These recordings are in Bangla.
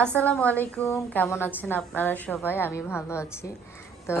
আসসালামু আলাইকুম। কেমন আছেন আপনারা সবাই? আমি ভালো আছি। তো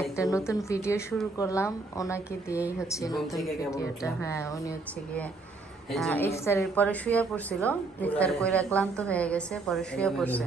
একটা নতুন ভিডিও শুরু করলাম। ওনাকে দিয়েই হচ্ছে নতুন ভিডিওটা। হ্যাঁ উনি হচ্ছে গিয়ে ইফতারের পরে শুয়ে পড়ছিল। ইফতার কইরা ক্লান্ত হয়ে গেছে পরে শুয়ে পড়ছে।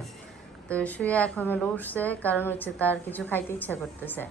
তো শুয়ে এখন হলো উঠছে কারণ হচ্ছে তার কিছু খাইতে ইচ্ছা করতেছে।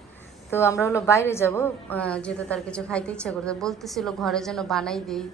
তো আমরা হলো বাইরে যাব যেহেতু তার কিছু খাইতে ইচ্ছা করতে বলতেছিল ঘরে যেন বানাই দিই।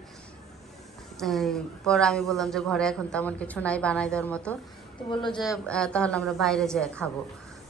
পর আমি বললাম যে ঘরে এখন তেমন কিছু নাই বানাই দেওয়ার মতো। তো বলল যে তাহলে আমরা বাইরে যেয়ে খাব।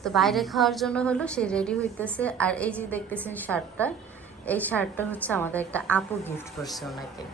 তো বাইরে খাওয়ার জন্য হলো সে রেডি হইতেছে। আর এই যে দেখতেছেন শার্টটা এই শার্টটা হচ্ছে আমাদের একটা আপু গিফট করছে ওনাকে।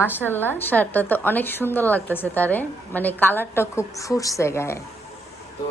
মাসাল্লাহ শার্টটা তো অনেক সুন্দর লাগতেছে তারে। মানে কালারটা খুব ফুটছে গায়ে। তো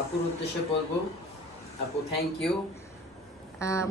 আপুর উদ্দেশ্যে বলব আপু থ্যাংক ইউ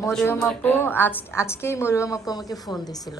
মরিয়ম আপু আজ আজকেই মরিয়ম আপু আমাকে ফোন দিছিল।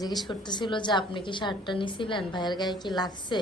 জিজ্ঞেস করতেছিল যে আপনি কি শার্টটা নিছিলেন? ভাইয়ের গায়ে কি লাগছে?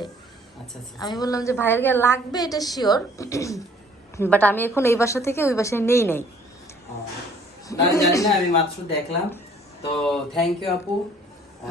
আমি বললাম যে ভাইয়ের গায়ে লাগবে এটা শিওর বাট আমি এখন এই বাসা থেকে ওই বাসায় নেই নেই। আমি জানি না আমি মাত্র দেখলাম। তো থ্যাংক ইউ আপু।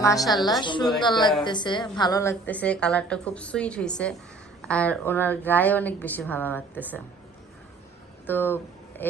মাশাল্লাহ সুন্দর লাগতেছে ভালো লাগতেছে কালারটা খুব সুইট হয়েছে আর ওনার গায়ে অনেক বেশি ভালো লাগতেছে। তো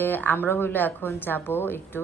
এ আমরা হইল এখন যাব একটু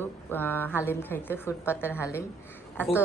হালিম খাইতে ফুটপাতের হালিম। এত।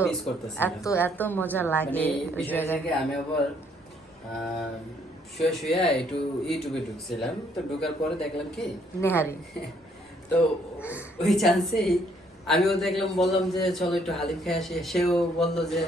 এত এত মজা মানে লাগে আমি আবার শুয়ে শুয়ে একটু ইউটিউবে ঢুকছিলাম তো ঢুকার পরে দেখলাম কি? নেহারি তো ওই চান্সেই আমিও দেখলাম বললাম যে চলো একটু হালিম খেয়ে আসি। সেও বলল যে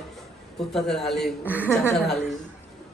ফুটপাতের হালিম চাচার হালিম।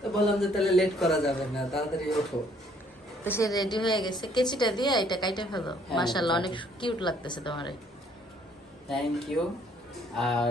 তো বললাম যে তাহলে লেট করা যাবে না তাড়াতাড়ি ওঠো। তো সে রেডি হয়ে গেছে। কেচিটা দিয়ে এটা কাইটে ফেলো। হ্যাঁ, মাশাল্লাহ অনেক কিউট লাগতেছে তোমারে। থ্যাংক ইউ আর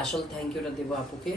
আসল থ্যাংক ইউটা দিব আপুকে।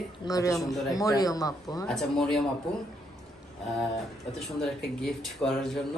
মরিয়ম আপু হ্যাঁ? আচ্ছা মরিয়ম আপু এত সুন্দর একটা গিফট করার জন্য।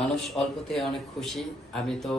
মানুষ অল্পতে অনেক খুশি। আমি তো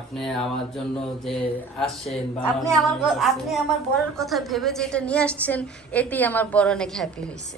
আপনি আমার জন্য যে আসছেন বা আপনি আমার। আপনি আমার বরের কথা ভেবে যে এটা নিয়ে আসছেন এতেই আমার বর অনেক হ্যাপি হয়েছে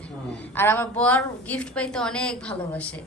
আর আমার বর গিফট পাইতে অনেক ভালোবাসে।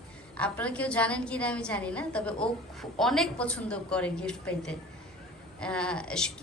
আপনারা কেউ জানেন কি না আমি জানি না তবে ও অনেক পছন্দ করে গিফট পাইতে।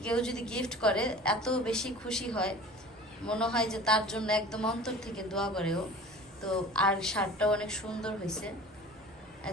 কেউ যদি গিফট করে এত বেশি খুশি হয়। মনে হয় যে তার জন্য একদম অন্তর থেকে দোয়া করেও তো আর শার্টটাও অনেক সুন্দর হয়েছে।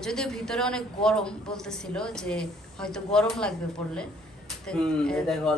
যদিও ভিতরে অনেক গরম বলতেছিল যে হয়তো গরম লাগবে পড়লে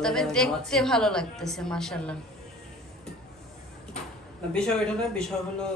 তবে দেখতে ভালো লাগতেছে মাশাল্লাহ বিষয় এটা না বিষয় হলো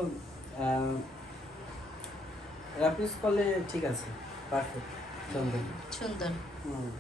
র্যাপিস করলে ঠিক আছে পারফেক্ট সুন্দর। সুন্দর।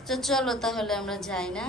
তো চলো তাহলে আমরা যাই না?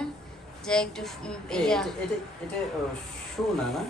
যাই একটু এটা- শু না না?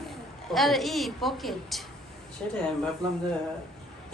আর ই পকেট সেটাই আমি ভাবলাম যে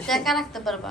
টাকা রাখতে পারবা?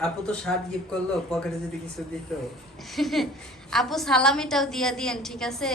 আপু তো শার্ট গিফট করল পকেটে যদি কিছু দিত। আপু সালামিটাও দিয়া দিয়েন ঠিক আছে?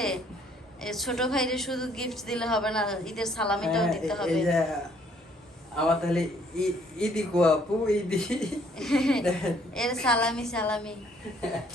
ছোট ভাইরে শুধু গিফট দিলে হবে না ঈদের সালামিটাও হ্যাঁ, দিতে হবে। আমার তাহলে ইদি গো আপু ইদি এর সালামি সালামি।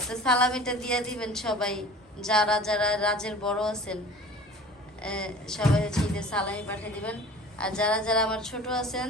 তো সালামিটা দিয়া দিবেন সবাই যারা যারা রাজের বড় আছেন সবাই হচ্ছে ঈদের সালামি পাঠিয়ে দিবেন। আর যারা যারা আমার ছোট আছেন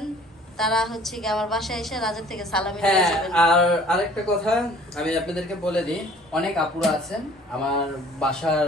তারা হচ্ছে কি আমার বাসায় এসে রাজের থেকে সালামি নিয়ে হ্যাঁ যাবেন। আর আরেকটা কথা আমি আপনাদেরকে বলে দিই অনেক আপুরা আছেন আমার বাসার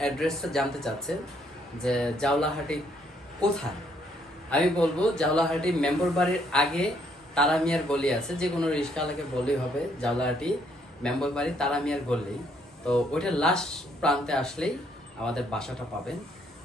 অ্যাড্রেসটা জানতে চাচ্ছেন যে জাওলাহাটি কোথায়? আমি বলব জাওলাহাটি মেম্বর বাড়ির আগে তারামিয়ার গলি আছে যে কোনো রিক্সাওয়ালাকে বললেই হবে জাওলাহাটি মেম্বার বাড়ি তারামিয়ার গলি। তো ওইটা লাস্ট প্রান্তে আসলেই আমাদের বাসাটা পাবেন।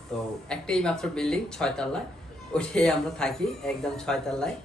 তো একটাই মাত্র বিল্ডিং ছয়তলায় ওইটাই আমরা থাকি একদম ছয়তলায়।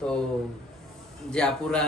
তো যে আপুরা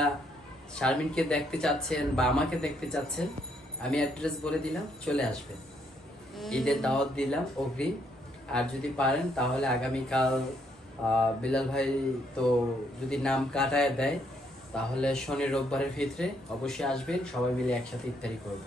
শারমিনকে দেখতে চাচ্ছেন বা আমাকে দেখতে চাচ্ছেন আমি অ্যাড্রেস বলে দিলাম চলে আসবেন। ঈদের দাওয়াত দিলাম অগ্রিম। আর যদি পারেন তাহলে আগামীকাল বিলাল ভাই তো যদি নাম কাটায় দেয় তাহলে শনি রোববারের ভিতরে অবশ্যই আসবেন সবাই মিলে একসাথে ইফতারি করব।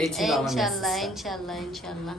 এই ছিল আমার ইনশাআল্লাহ ইনশাআল্লাহ ইনশাল্লাহ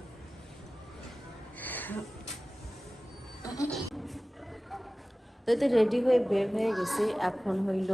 তো তো রেডি হয়ে বের হয়ে গেছি এখন হইল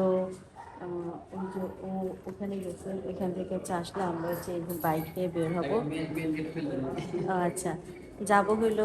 ওই যে ও ওখানে গেছে ওইখান থেকে হচ্ছে আসলে আমরা হচ্ছে বাইক নিয়ে বের হব। আচ্ছা যাব হইল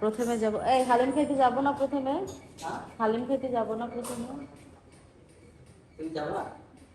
প্রথমে যাব এই হালিম খাইতে যাব না প্রথমে? হালিম খাইতে যাব না প্রথমে?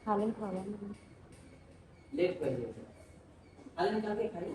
হালিম খাওয়ালাম লেট হয়ে যাবে কালকে কালকে খাই?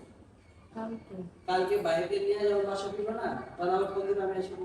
কালকে। কালকে বাইরে নিয়ে যাব বাসা ফিরবো না? তাহলে আমার কোন আমি আসব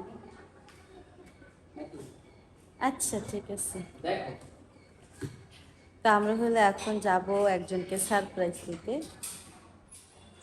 আচ্ছা ঠিক আছে। দেখো। তো আমরা হলে এখন যাব একজনকে সারপ্রাইজ দিতে।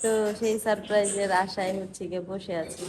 তো সেই সারপ্রাইজের আশায় হচ্ছে গিয়ে বসে আছি।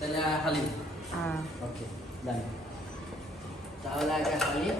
তাহলে ওকে ডান। তাহলে আগে হালিম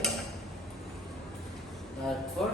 তারপর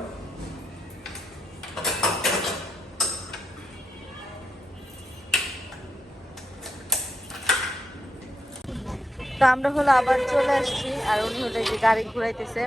তো আমরা হলো আবার চলে আসছি, আর উনি হলো যে গাড়ি ঘুরাইতেছে।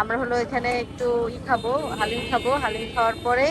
আমরা হলো এখানে একটু ই খাব, হালিম খাব। হালিম খাওয়ার পরে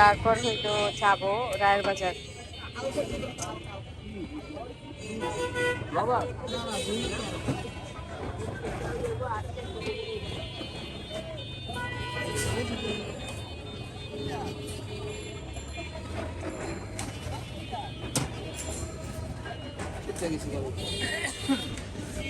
তারপর হয়তো যাব রায়ের বাজার।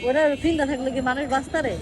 ওরা ফিন্দা থাকলে কি মানুষ বাঁচতারে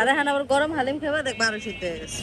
আরে হ্যাঁ আবার গরম হালিম খাবা দেখ বারো শীত হয়ে গেছে।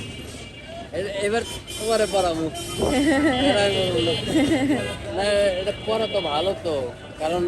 এবার তোমারে পড়াবো এটা পড়া তো ভালো তো কারণ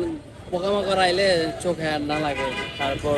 পোকামাকড় আইলে চোখে আর না লাগে তারপর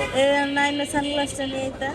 নাইলে সানগ্লাসটা নিয়ে এটা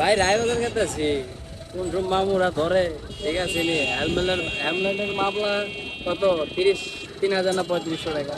ভাই রায়বাজার গেতেছি কোন সব মামুরা ধরে ঠিক আছে নি? হেলমেটের হেলমেটের মামলা কত? তিরিশ তিন হাজার না পঁয়ত্রিশশো টাকা।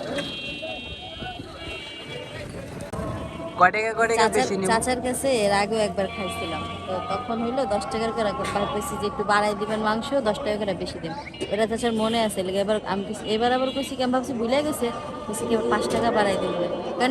কয় টাকা কয় টাকা বেশি নিব? চাচার কাছে এর আগেও একবার খাইছিলাম। তো তখন হইল দশ টাকার করে পাইছি যে একটু বাড়াই দিবেন মাংস দশ টাকা করে বেশি দেন। এটা চাচার মনে আছে লেগে এবার আমি এবার আবার কইছি কি ভাবছি ভুলে গেছে কইছি কি পাঁচ টাকা বাড়াই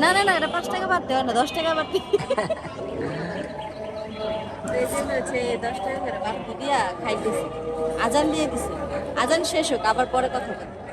না না না এটা পাঁচ টাকা বাড়তে হয় না দশ টাকা বাড়তে। আজান দিয়ে দিছে। আজান শেষ হোক আবার পরে কথা বলব।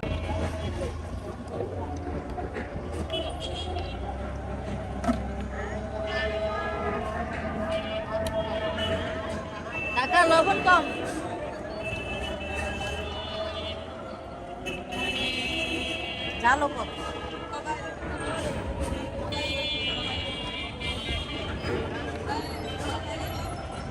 চালো কম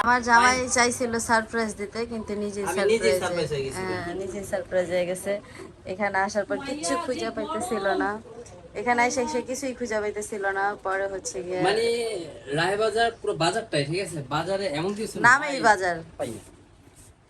আমার জামাই চাইছিল সারপ্রাইজ দিতে কিন্তু নিজে সারপ্রাইজ হয়ে গেছি। হ্যাঁ নিজে সারপ্রাইজ হয়ে গেছে। এখানে আসার পর কিচ্ছু খুঁজে পাইতেছিল না। এখানে এসে সে কিছুই খুঁজে পাইতেছিল না পরে হচ্ছে গিয়ে মানে রায়বাজার পুরো বাজারটাই ঠিক আছে? বাজারে এমন কিছু নামেই। বাজার।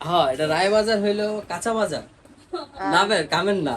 হ্যাঁ এটা রায়বাজার হইল কাঁচা বাজার। নামের কামের না।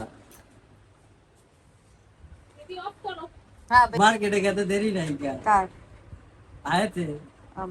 হ্যাঁ মার্কেটে গেতে দেরি নাই কার? আয়েতে।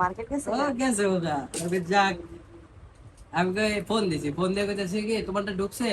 মার্কেট গেছে? ও গেছে ওটা ওকে যাক। আমি কই ফোন দিছি। ফোন দিয়ে কইতেছি কি তোমারটা ঢুকছে?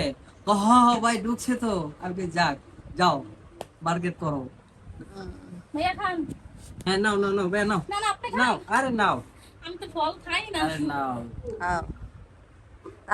ও হ হ ভাই ঢুকছে তো। আমি যাক যাও। মার্কেট করো। ভাইয়া খান। হ্যাঁ নাও নাও নাও নাও। না না আপনি নাও আরে নাও। আমি তো ফল খাই না। আরে নাও। হ্যাঁ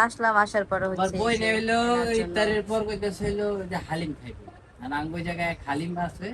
আসলাম আসার পরে হচ্ছে বই নেইলো ইফতারের পর কইতেছে হইল যে হালিম খাইবে। আর আঙ্গ জায়গায় হালিম আছে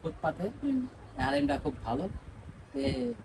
ফুটপাতে। হালিমটা খুব ভালো। তে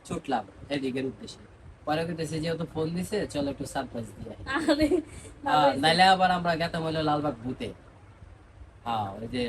ছুটলাম এদিকের উদ্দেশ্যে। পরে কইতেছে যেহেতু ফোন দিছে চলো একটু সারপ্রাইজ দিয়ে আরে নাইলে আবার আমরা গেতাম হইল লালবাগ ভূতে। হ্যাঁ ওই যে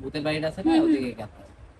ভূতের বাড়িটা আছে না ওদিকে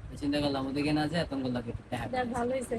তো চিন্তা করলাম ওদিকে না যায় তখন বললাম একটু দেখা ভালো হয়েছে।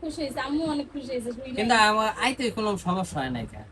খুশি হয়েছে আম্মু অনেক খুশি হয়েছে কিন্তু আমার আইতে কোনো সমস্যা হয় নাই কা।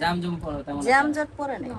জাম জুম পড়ো তেমন জ্যাম জট পরে নেই?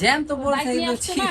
জ্যাম তো নিয়ে না?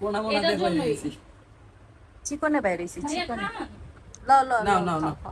কোনা মোনা দেখে নিয়েছি চিকনে চিকনে। নাও নাও নাও।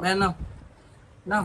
নাও নাও।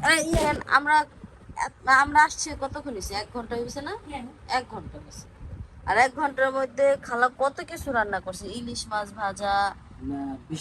আমরা আমরা আসছি কতক্ষণ এক ঘণ্টা হয়েছে না? হ্যাঁ। এক ঘণ্টা হয়েছে আর এক ঘণ্টার মধ্যে খালা কত কিছু রান্না করছে? ইলিশ মাছ ভাজা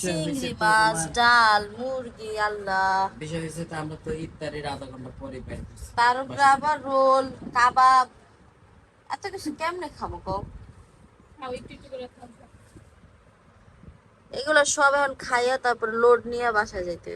চিংড়ি মাছ ডাল মুরগি আল্লাহ বিষয় হয়েছে তো আমরা তো ইফতারের আধা ঘণ্টা পরে বের তার উপরে আবার রোল কাবাব। এত কিছু কেমনে খাব কও? খাও একটু একটু করে খাও। এগুলো সব এখন খাইয়া তারপরে লোড নিয়ে বাসায় যাইতে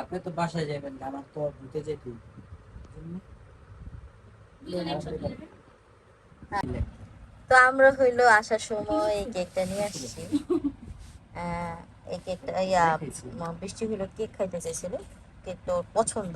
আপনি তো বাসায় যাবেন আমার তো ভূতে যেতে। তো আমরা হইল আসার সময় এই কেকটা নিয়ে আসছি। এই কেকটা ইয়া বৃষ্টি হইল কেক খাইতে চাইছিল। কেক তো পছন্দ।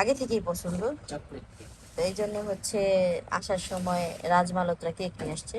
আগে থেকেই পছন্দ। তো এই জন্য হচ্ছে আসার সময় রাজমালতরা কেক নিয়ে আসছে।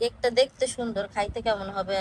কেকটা দেখতে সুন্দর খাইতে কেমন হবে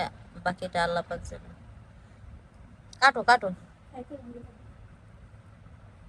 বাকিটা আল্লাহ পাক জানে। কাটো কাটো।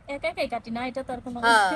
একা একাই কাটি না এটা তার কোনো হ্যাঁ।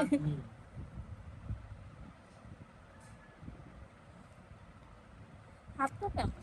হাতটা কেমন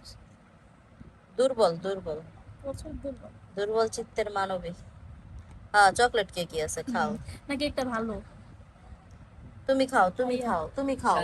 দুর্বল দুর্বল। প্রচুর দুর্বল। দুর্বল চিত্তের মানবী। হ্যাঁ চকলেট আছে খাও। নাকি একটা ভালো। তুমি খাও তুমি খাও তুমি খাও।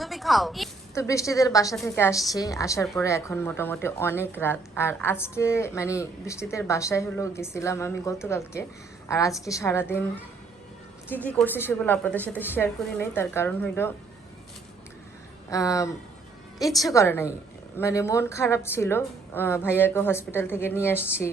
তুমি খাও। তো বৃষ্টিদের বাসা থেকে আসছি আসার পরে এখন মোটামুটি অনেক রাত। আর আজকে মানে বৃষ্টিদের বাসায় হলো গেছিলাম আমি গতকালকে। আর আজকে সারাদিন কি কি করছি সেগুলো আপনাদের সাথে শেয়ার করি নাই। তার কারণ হইল ইচ্ছে করে নাই। মানে মন খারাপ ছিল। ভাইয়াকে হসপিটাল থেকে নিয়ে আসছি।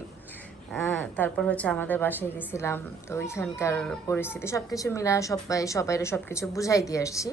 তারপর হচ্ছে আমাদের বাসায় গেছিলাম। তো ওইখানকার পরিস্থিতি সব কিছু মিলা সবাই, সবাইরে সব কিছু বুঝাই দিয়ে আসছি।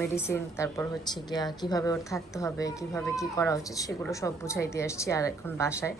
মেডিসিন তারপর হচ্ছে গিয়া কীভাবে ওর থাকতে হবে, কীভাবে কি করা উচিত, সেগুলো সব বুঝাই দিয়ে আসছি। আর এখন বাসায়।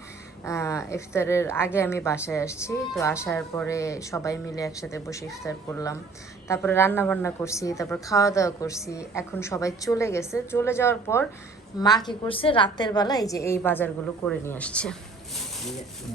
ইফতারের আগে আমি বাসায় আসছি। তো আসার পরে সবাই মিলে একসাথে বসে ইফতার করলাম। তারপরে রান্না বান্না করছি তারপর খাওয়া দাওয়া করছি। এখন সবাই চলে গেছে। চলে যাওয়ার পর মা কি করছে? রাতের বেলা এই যে এই বাজারগুলো করে নিয়ে আসছে।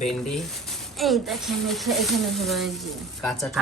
ভেন্ডি। এই দেখেন এখানে হলো এই যে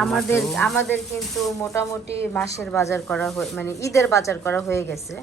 আমাদের আমাদের কিন্তু মোটামুটি মাসের বাজার করা হয়ে মানে ঈদের বাজার করা হয়ে গেছে।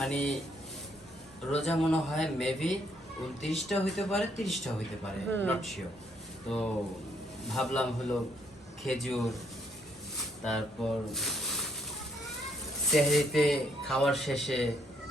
মানে রোজা মনে হয় মেবি উনত্রিশটা হইতে পারে তিরিশটা হইতে পারে নট শিওর তো ভাবলাম হলো খেজুর তারপর সেহরিতে খাওয়ার শেষে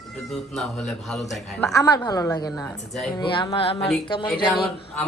একটু দুধ না হলে ভালো দেখায় না। আমার ভালো লাগে না। আচ্ছা, মানে আমার আমার মানে কেমন জানি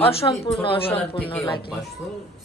অসম্পূর্ণ অসম্পূর্ণ লাগে।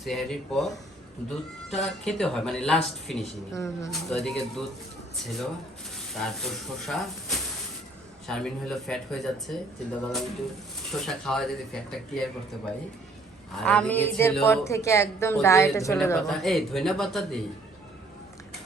সেহরির পর দুধটা খেতে হয় মানে লাস্ট ফিনিশিং তো এদিকে দুধ ছিল তারপর শসা শারমিন হলো ফ্যাট হয়ে যাচ্ছে চিন্তা করলাম একটু শসা খাওয়া যদি ফ্যাটটা ক্লিয়ার করতে পারি। আমি ঈদের পর থেকে একদম ডায়েটে চলে যাব। এই ধইনা পাতা দিই।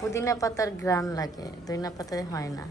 পুদিনা পাতার গ্রান লাগে দইনা পাতায় হয় না।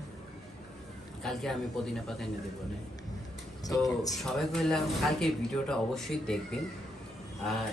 কালকে আমি পুদিনা পাতা এনে দেবো না। তো সবাই বললাম কালকে ভিডিওটা অবশ্যই দেখবেন।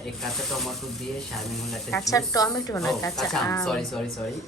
এই কাঁচা টমেটো দিয়ে শারমিন হলো একটা কাঁচা টমেটো না, কাঁচা। সরি সরি সরি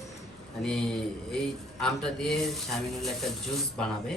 মানে এই আমটা দিয়ে শারমিন হলো একটা জুস বানাবে।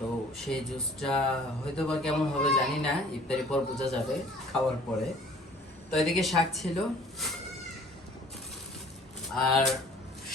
তো সেই জুসটা হয়তো বা কেমন হবে জানি না ইফতারি পর বোঝা যাবে খাওয়ার পরে। তো এদিকে শাক ছিল। আর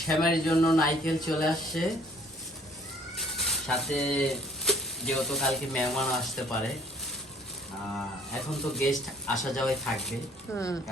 শ্যামের জন্য নাইকেল চলে আসছে। সাথে যেহেতু কালকে মেহমান আসতে পারে আহ, এখন তো গেস্ট আসা যাওয়াই থাকবে।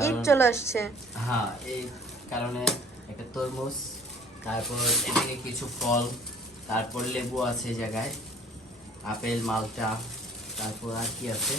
ঈদ চলে আসছে। হ্যাঁ এই কারণে একটা তরমুজ তারপর এদিকে কিছু ফল তারপর লেবু আছে জায়গায়। আপেল মালটা তারপর আর কি আছে?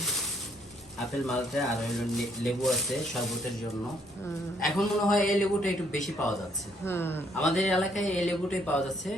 আপেল মালটা আর হলো লেবু আছে শরবতের জন্য। এখন মনে হয় এই লেবুটা একটু বেশি পাওয়া যাচ্ছে। আমাদের এলাকায় এই লেবুটাই পাওয়া যাচ্ছে।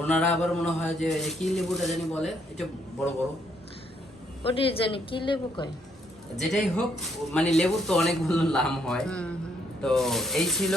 ওনারা আবার মনে হয় যে কি লেবুটা জানি বলে এটা বড় বড়। ওটি জানি কি লেবু কয়? যেটাই হোক মানে লেবুর তো অনেকগুলো নাম হয়। তো এই ছিল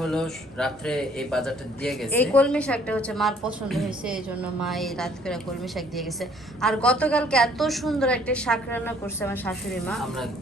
হলো রাত্রে এই বাজারটা দিয়ে গেছে। এই কলমি শাকটা হচ্ছে মার পছন্দ হয়েছে এই জন্য মা এই রাত করে কলমি শাক দিয়ে গেছে। আর গতকালকে এত সুন্দর একটা শাক রান্না করছে আমার শাশুড়ি মা।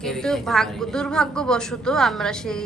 কিন্তু ভাগ্য দুর্ভাগ্যবশত আমরা সেই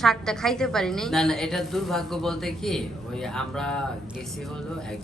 শাকটা খাইতে পারিনি। না না এটা দুর্ভাগ্য বলতে কি ওই আমরা গেছি হলো এক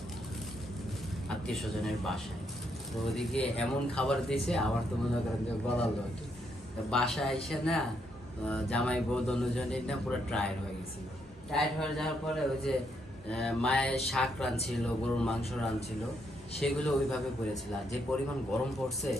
আত্মীয় স্বজনের বাসায়। তো ওদিকে এমন খাবার দিয়েছে আমার তো মনে করেন যে গলাল বাসায় এসে না জামাই বউ দুজনের না পুরো টায়ার হয়ে গেছিল। টায়ার হয়ে যাওয়ার পরে ওই যে মায়ের শাক রাঁধছিল গরুর মাংস রাঁধছিল সেগুলো ওইভাবে করেছিল। আর যে পরিমাণ গরম পড়ছে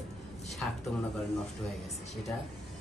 শাক তো মনে করেন নষ্ট হয়ে গেছে। সেটা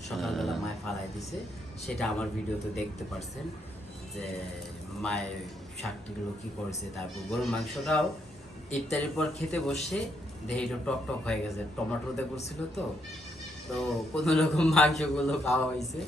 সকালবেলা মায় ফালাই দিছে। সেটা আমার ভিডিওতে দেখতে পারছেন যে মায়ের শাকটিগুলো কি করেছে তারপর গরুর মাংসটাও ইফতারের পর খেতে বসে একটু টক টক হয়ে গেছে। টমেটোতে করছিল তো তো কোনো রকম মাংসগুলো খাওয়া হয়েছে।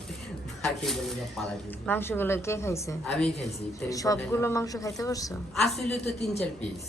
বাকিগুলো সব পালাই দিয়েছে মাংসগুলো কে খাইছে? আমি খাইছি সবগুলো মাংস খাইতে পারছ? আসলে তো তিন চার পিস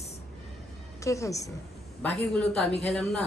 কে খাইছে? বাকিগুলো তো আমি খেলাম না।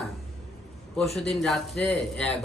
পরশুদিন রাত্রে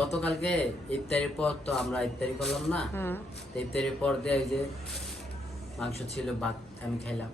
গতকালকে ইফতারির পর তো আমরা ইফতারি করলাম না। ইফতারির পর দিয়ে ওই যে মাংস ছিল ভাত আমি খাইলাম।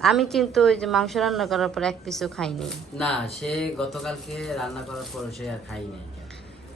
আমি কিন্তু ওই যে মাংস রান্না করার পর এক পিসও খাইনি। না সে গতকালকে রান্না করার পর সে আর খাইনি।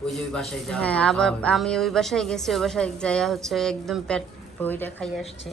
ওই যে ওই বাসায় যাওয়ার হ্যাঁ আবার আমি ওই বাসায় গেছি ওই বাসায় যাইয়া হচ্ছে একদম পেট বইটা খাই আসছে।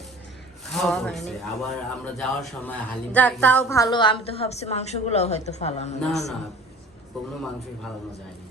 আবার আমরা যাওয়ার সময় হালিম যাক তাও ভালো আমি তো ভাবছি মাংসগুলো হয়তো ফালানো না না কোনো মাংসই ফালানো যায়নি।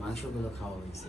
মাংসগুলো খাওয়া হয়েছে।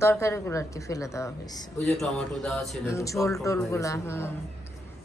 তরকারিগুলো আর কি ফেলে দেওয়া হয়েছে। ওই যে টমেটো দেওয়া ছিল ঝোল টোলগুলা। হুম।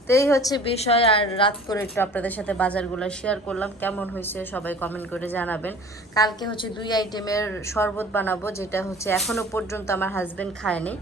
তো এই হচ্ছে বিষয় আর রাত করে একটু আপনাদের সাথে বাজারগুলো শেয়ার করলাম কেমন হয়েছে সবাই কমেন্ট করে জানাবেন। কালকে হচ্ছে দুই আইটেমের শরবত বানাবো যেটা হচ্ছে এখনও পর্যন্ত আমার হাজবেন্ড খায়নি।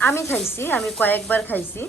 আমি খাইছি আমি কয়েকবার খাইছি।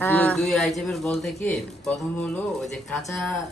দুই- দুই আইটেমের বলতে কি প্রথম হলো ওই যে কাঁচা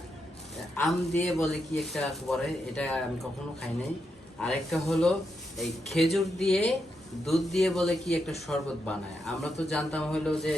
আম দিয়ে বলে কি একটা করে এটা আমি কখনো খাই নাই। আরেকটা হলো এই খেজুর দিয়ে দুধ দিয়ে বলে কি একটা শরবত বানায়। আমরা তো জানতাম হলো যে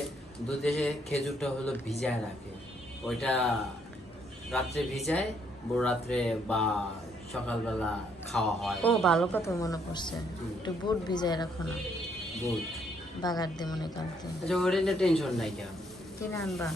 দুধে খেজুরটা হলো ভিজায় রাখে। ওইটা রাত্রে ভিজায় বড় রাত্রে বা সকালবেলা খাওয়া হয়। ও ভালো কথা মনে পড়ছে। একটু বুট ভিজায় রাখো না। বুট। বাগার দিয়ে মনে কালকে আচ্ছা নিয়ে টেনশন নাই কেন? কিনে আনবা?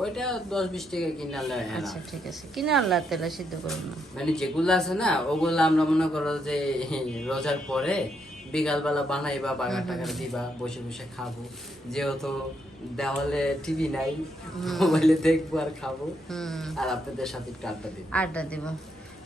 ওইটা দশ বিশ টাকা কিনে আনলে আচ্ছা ঠিক আছে। কিনে আনলা তেলে সিদ্ধ করুন না। মানে যেগুলো আছে না ওগুলো আমরা মনে করো যে রোজার পরে বিকালবেলা বানাইবা বাগার টাকার দিবা বসে বসে খাব। যেহেতু দেওয়ালে টিভি নাই মোবাইলে দেখব আর খাব। আর আপনাদের সাথে একটু আড্ডা দিব। আড্ডা দিব।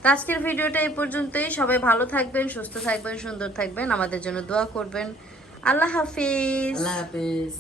তো আজকের ভিডিওটা এই পর্যন্তই। সবাই ভালো থাকবেন সুস্থ থাকবেন সুন্দর থাকবেন। আমাদের জন্য দোয়া করবেন। আল্লাহ হাফিজ। আল্লাহ হাফিজ।